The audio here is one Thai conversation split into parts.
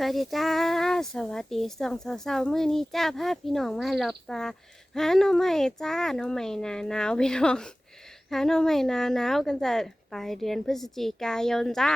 สวัสดีจ้า สวัสดีสองสาวๆมือนี้จ้าพาพี่น้องมาหลับปลาหาหน่อไม้จ้าหน่อไม้นาหนาวพี่น้องหาหน่อไม้นาหนาวกันจะปลายเดือนพฤศจิกายนจ้า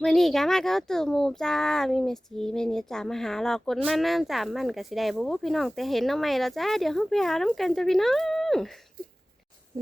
มื้อนี้ก็มาเข้าตื่นหมูจ้า มีเมสีเมนี้จ้ามาหาเรากดมานั่นจ้ามันก็สิได้บ่วู้พี่น้องแต่เห็นหน่อไม้แล้วจ้าเดี๋ยวเฮาไปหาน้ำกันจ้าพี่น้อง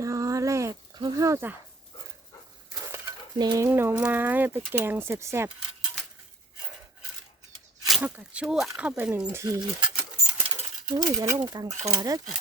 นอแรกของเฮาจ้ะเน้งหน่อไม้ไปแกงแซ่บๆ เขาก็ชั่วเข้าไปหนึ่งทีอุ้ยอย่าลงกลางกอเด้อจ้ะ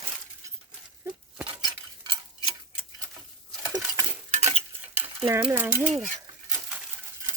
น้ำลายแห้งจ้ะ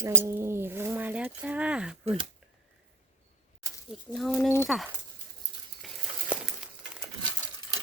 นี่ลงมาแล้วจ้าบุญอีกหนอนึงจ้ะ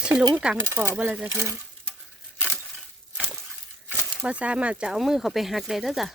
สิลงกลางกอบ่ละจ้ะพี่น้องบ่สามารถจะเอามือเขาไปหักได้เด้อจ้ะ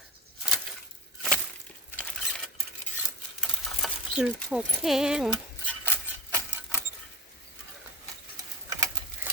คือ หกแห้ง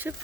ชึบ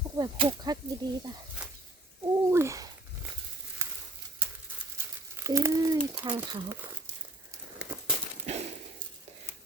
หกแบบหกคักดีๆจ้ะอุ้ยเอ้ยทางเขา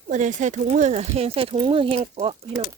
บ่ได้ใส่ถุงมืออะแหงใส่ถุงมือแหงเกาะพี่น้อง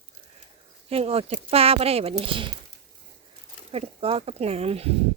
แหงออกจากป่าบ่ได้แบบนี้เป็นเกาะกับน้ำ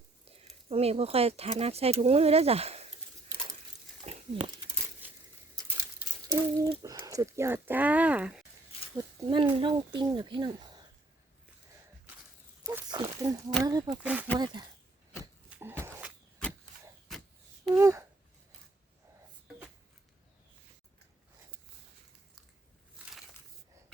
น้องเมย์บ่ค่อยทาน้ำใส่ถุงมือแล้จ้ะสุดยอดจ้าหุดมันล่องติงเหรอพี่น้องจักสิเป็นหัวหรือเปล่าเป็นหัวจ้ะอื้อ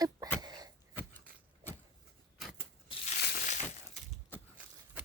อึ๊บ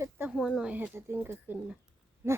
เป็นตะหัวหน่อยให้ตะติงก็ขึ้นนะนะ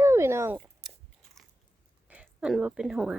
วพี่น้อง มันว่าเป็นหัว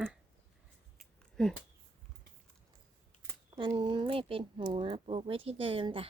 มันไม่เป็นหัวปลูกไว้ที่เดิมจ้ะ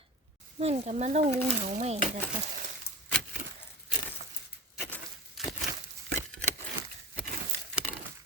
มันก็มาลงยุงเหาใหม่จ้ะจ้ะ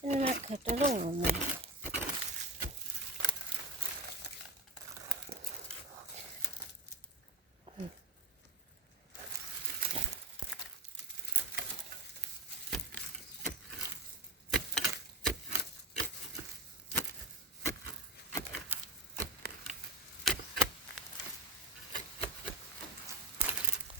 มันมาเขาจะลงเหาใหม่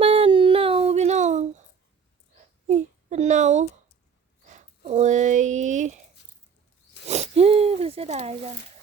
มันเน่าพี่น้องนี่มันเน่าโอ้ยเฮ้ยเป็นเสียดายจ้ะ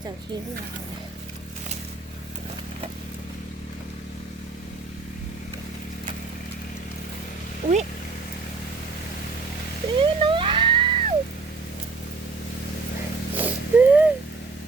เสียงเขาเจ้าขี้เรืออุ๊ยพี่น้อง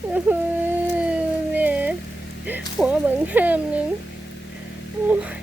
โอ้โหแม่หัวเบังห้ามนึงโอ้ย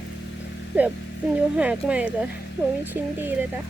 แบบมันอยู่หากใหม่จ้ะมันมีชิ้นดีเลยจ้ะ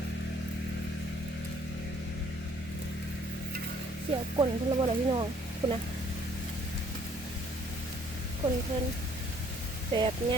เสียวก่นพิ่นระเบิดพี่น้องคุณนะ คนเพิ่นแบบไง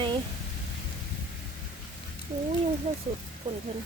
อู้ยังเท่าสุดคนเพิ่น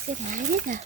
เสียดายดิจ้ะ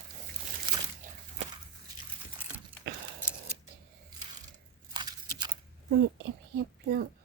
มึงเอฟเอฟพี่น้อง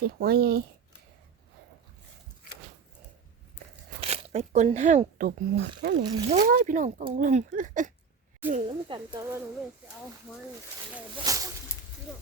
สิหัวไงไปกลนห้างตบหมวกนั่นเองโอ้ยพี่น้องกองลุมหนึ่งน้ำกันก็ว่าหนูไม่จะเอาหัวนี่อะไรบ้างพี่น้อง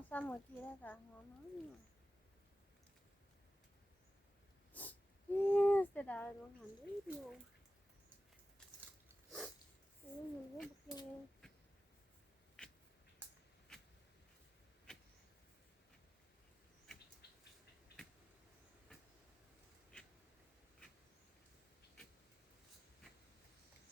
เอาซ้ำหมดทีแล้วค่ะหัวมันเอ๊ะเสียดายลงหันด้วยเดียวเอ้ยมันไม่บุกยังไง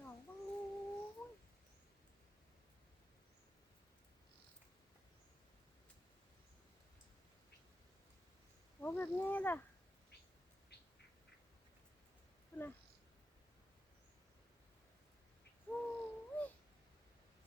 หนองบ้างโอ้ แบบนี้ล่ะนะ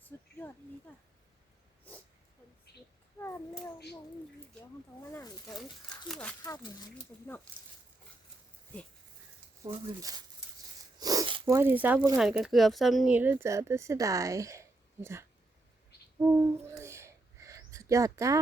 สุดยอดนี้ค่ะคนสุดข้ามเร็วมองเดี๋ยวห้องท้องมาหนังจะที่ว่าข้ามหนานี่จะพี่น้องเด็กหัวมันว่าที่ทราบบุหันก็เกือบซ้ำนี้แล้วจ้ะแต่เสียดายจ้ะสุดยอดจ้า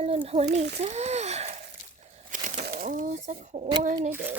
าลุ่นหัวหนีจ้าโอ้สักหัวหน่อยเด้อ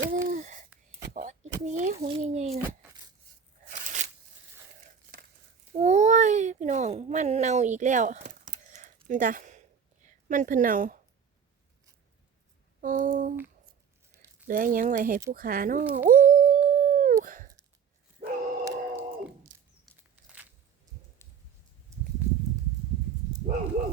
ขออีกนี้หัวใหญ่ๆนะโอ้ยพี่น้องมันเน่าอีกแล้วนี่จ้ะมันเพนเน่าโอ้เหลือหยังไว้ให้ผู้ขาเนาะอู้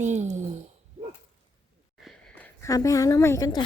นี่าไปหาหน้องใหม่กันจ้ะ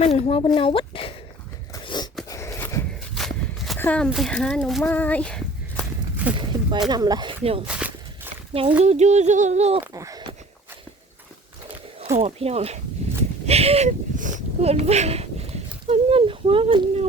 มันหัวบนเนาวัดข้ามไปหาหน่อไม้เห็นไว้นำละเดี๋ยวยังยูยูยูลูกอะหอบพี่น้องเกิดไปมันนั่นหัวมันเนา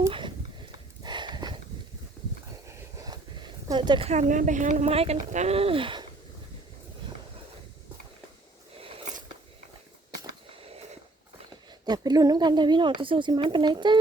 เราจะข้ามน้ำไปหาหน่อไม้กันก้า เดี๋ยวไปลุ้นน้ำกันเลยพี่น้องจะสู้สิมันเป็นไรจ้า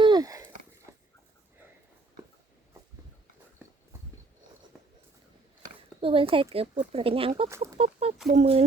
ปืนใส่เกือบปุดเป็นกันยังปั๊บปั๊บปั๊บปั๊บบูมืน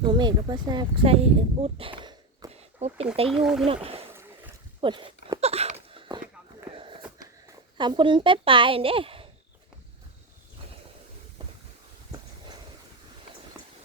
หนูเมฆแล้วก็แซ่บใส่เกือบปุดเขาเป็นไตยูพี่น้องปุดถามคุณไปไปเด้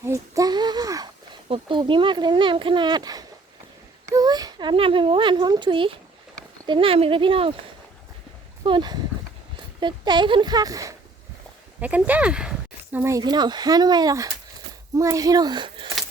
ไอ้จ้าบอกตูมีมากเลยน้ำขนาดโอ้ยอาบน้ำให้เมื่อวานหอมฉุยเดินน้ำอีกเลยพี่น้องคุณเดือดใจเพันคักไปกันจ้าหน้ำใหม่พี่น้องหาหน้ำใหม่เหรอเมื่อยพี่น้อง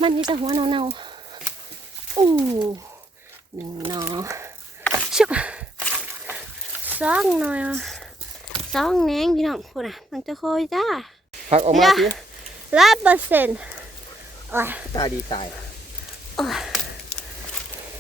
มันมีแต่หัวเนาๆอู้หนึ่งหนอชุบสองหน่อยสองแหนงพี่น้องคุณอะมันจะคอยจ้าพักออกมาสิร้อยเปอร์เซ็นต์โอ้ย ตาดีตาย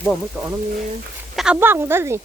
บอกมันก่อนน้ำนี้ก็เอาบ้องตัวสิ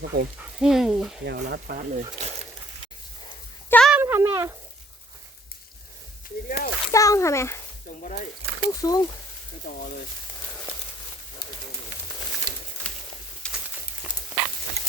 ครับผมอืมยาวรัดฟาดเลยจ้องทำไมอีกแล้วจ้องทำไมจงมาได้สูงสูงไม่ต่อเลย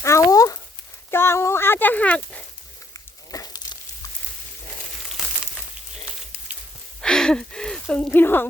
เอาจองลงเอาจะหักเพิ่งพี่น้อง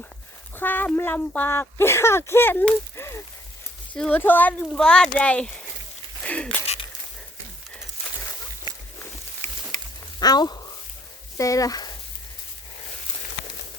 ความลำบากยากเข็นสู่ทนบ้านใดเอาเสร็จละ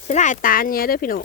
เสร็จละไอ้ตาเนี้ยด้วยพี่น้อง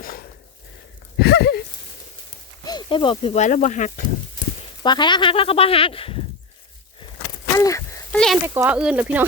ได้บอกผิดไว้แล้วบ่หักบอกใครแล้วหักแล้วก็บ่หักอันอันเรียนไปก่ออื่นเหรอพี่น้อง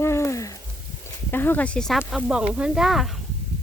น่า แล้วเขาก็สิซับเอาบ่องเพิ่นจ้า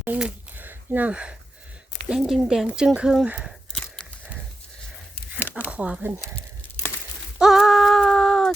นี่พี่น้องแดงจึงแดงจึงครึ่งหักเอาขอเพิ่นโอ้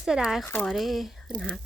เสียดายขอได้เพิ่นหัก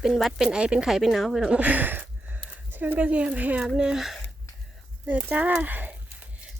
เป็นวัดเป็นไอเป็นไข้เป็นหนาวพี่น้องฉันก็เทียมแหบเนี่ยเดี๋ยวจ้า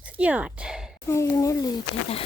สุดยอดให้อยู่ในเลยจ้ะ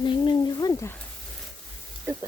แหนงหนึ่งอยู่พ่นจ้ะอึ๊บ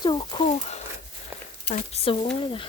โจูคูแบบสูงเลยจ้ะ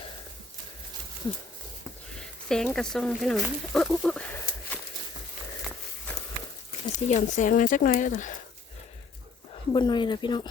แสงกระซองพี่น้องโอ้โอ้อาสิยอนแสงนะสักหน่อยแล้วจ้ะบนหน่อยแล้วพี่น้อง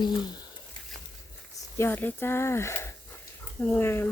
นี่ ยอดเลยจ้างาม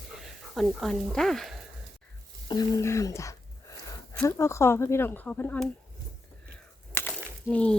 ๆอ่อนๆจ้างามๆจ้ะฮักเอาคอเพื่อพี่น้องคอเพันอ่อน นี่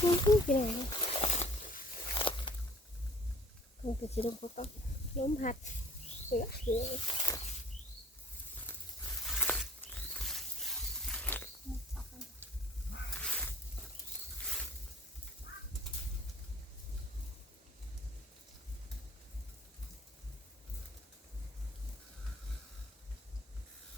อื้อหือเป็นไงมันเป็นสีดำก็ลมพัดเสือเสือ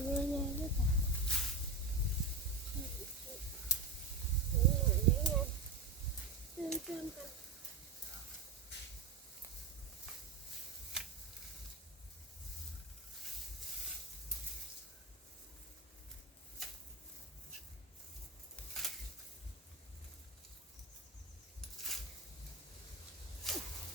ตัวใหญ่ๆเลยจ้ะเติมเติมกัน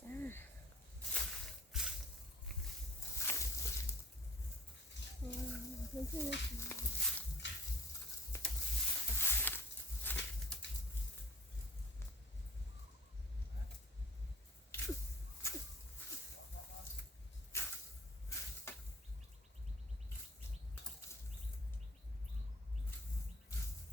จ้าอื มเพื่อนๆ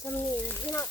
สำนีนะพี่น้อง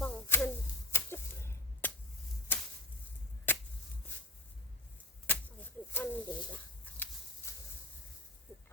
บังคันจุ๊บบังคันอันเดียวจ้ะ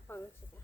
บังสิจ้ะ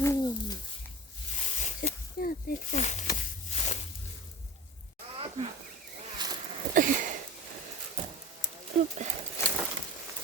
นี่สุดยอดเลยจ้ะ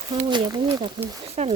โอ้ยอย่าไปมีแต่คนสั้นน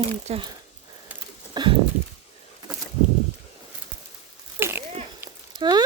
ี่จ้ะฮะ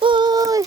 โอ้ย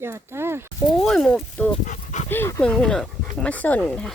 หยอดจ้าโอ้ยหมบตัว มึงเนาะมาสนค่ะ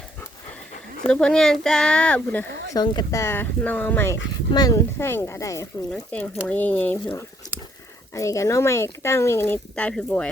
รูปผลงานจ้าพูดนะสองกระตานอใหม่ มันแข่งกระไดผุนน้ำแจงหัวใหญ่ๆพี่น้องอันนี้ก็นอใหม่ตั้งมีอันนี้ตายพี่บอย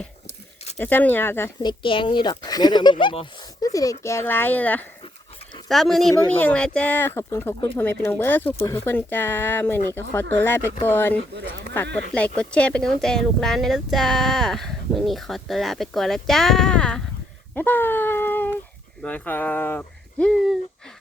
แต่ซ้ำนี่เราจะได้แกงอยู่ดอกเดี๋ยวเดี๋ยวมีบอก็สิได้แกงหลายเลยล่ะสำหรับมือนี้บ่มีอย่างไรจ้า ขอบคุณขอบคุณพ่อแม่พี่น้องเบอร์สุขุทุกคนจ้า มือนี้ก็ขอตัวลาไปก่อน ฝากกดไลค์กดแชร์เป็นกำลังใจลูกหลานด้วยนะจ้า มือนี้ขอตัวลาไปก่อนแล้วจ้า บ๊ายบายได้ครับ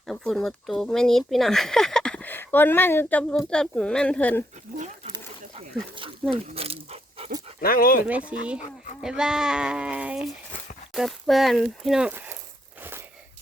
เอาฝุ่นหมดตัวไม่นิดพี่น้องคนมันจับรูปจับมันเพลินนั่นนั่งลงคุณแม่ชีบ๊ายบายกับเพื่อนพี่น้อง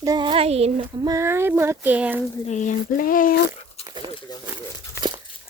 ได้หน่อไม้เมื่อแกงแรงแล้ว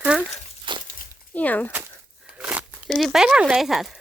ฮะอหย่างจะสิไปทางใดสัตว์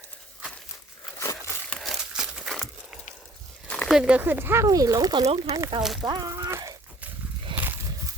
ขึ้นก็ขึ้นทางนี่ลงก็ลงทางเก่าจ้า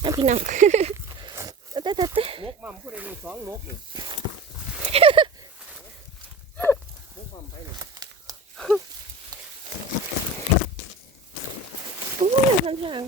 แล้วพี่น้องเต้เต้เต้นกมัมผู้ใดมีสองนกนี่นกมัมไปนี่โอ้ยทางทาง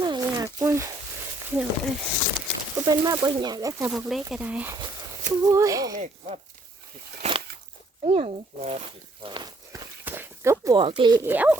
น่าอยากมันอยากไปก็เป็นมาบ่อยากได้แต่บอกเลขก็ได้โอ้ยโอ้เมฆมาอหย่างมาติดครับก็บอกเลี้ยว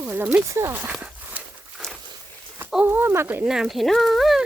เจ้าเราไม่เชื่อโอ้ยมักเล่นน้ำเถอะเนาะ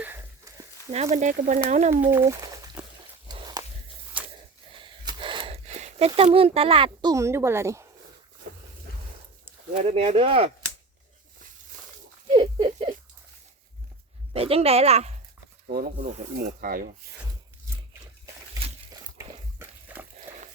หนาวบันไดกับบนหนาวนำหมู เป็นตะมืนตลาดตุ่มอยู่บ่ล่ะนี่เด้อเด้อแม่เด้อเป็นจังไดล่ะตัวน้องกระโหลกอีหมูขายอยู่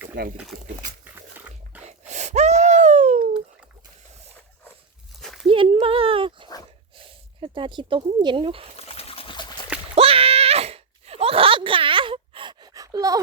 จบน้ำจุดจุด อ้าวเย็นมาก ขจาขี้ตกเย็นอยู่ว้าโอ้ขาขาลง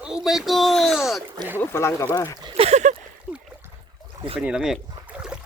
โอ้ my god ฝรั่งกลับมานี่ไปนี่แล้วเมฆ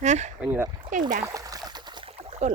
ฮะไปนี่ละยังดังก้น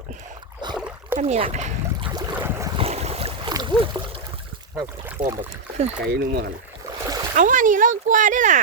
ทำนี่ล่ะถ้าโป้มแบบไก่นึงมันเอามานี่เลิกกลัวได้ล่ะ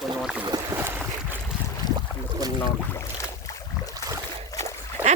คนนอนอยู่คนนอนอา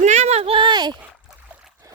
บน้ำออกเลย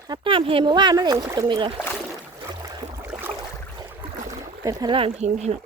อาบน้ำให้เมื่อวานมาเล่นสกมิกเหรอเป็นพลานหินให้หน่อย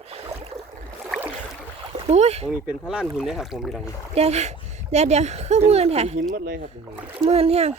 อุ้ยตรงนี้เป็นพระล้านหินนะครับผมพี่น้องเดี๋ยวเดี๋ยวเดี๋ยวคือหมื่นแท้เป็นหินหมดเลยครับหมื่นยัง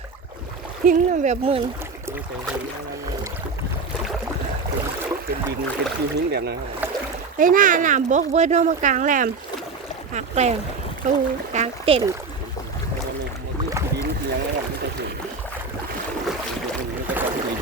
หินน่ะแบบหมื่นเป็นดินเป็นภูหินแบบนั้นครับไอ้หน้าหนามบกเบิร์ดโนมากลางแหลมหักแหลมตูกลางเต็นท์ มันมีดินเอียงนะครับไม่ใช่หินมันก็จะเป็น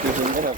ภูหินนะครับ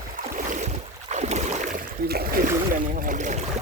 เป็นหินแบบนี้ครับ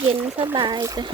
เย็น สบายจ้ะ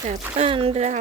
แบบบ้านเรา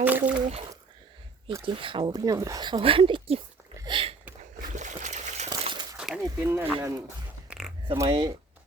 ให้กินเขาวพี่น้องเขาได้กิน อันนี้เป็นนั่นนั่นสมัย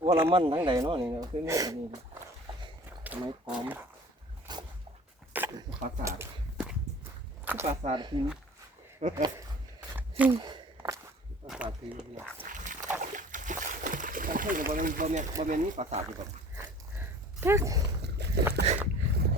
วรมันทั้งใดเนาะนี่เราคือเนี่ยนี่สมัยพร้อมปราสาทปราสาทหินปราสาทหินเนี่ยตั้งชื่อกับบริเวณบริเวณบริเวณนี้ปราสาทอยู่แบบ พัก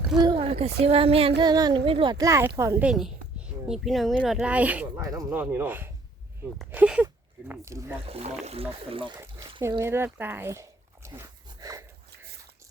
คือว่ากะสิว่าแม่นเธอนั่นไม่รวดลายพร้อมได้นี่นี่พี่น้องไม่รวดลายไล่น้ำนอนนี่เนาะเป็นเป็นล็อกเป็นล็อกเป็นล็อกเป็นล็อกไม่ไม่รวดลาย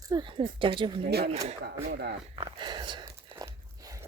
เออจะจะในเนี่ย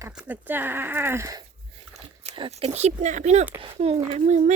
กลับละจ้ากันคลิปหนะพี่น้องหามือไหม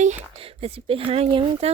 ไปสิไปหายังจ้า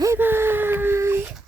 บ๊ายบาย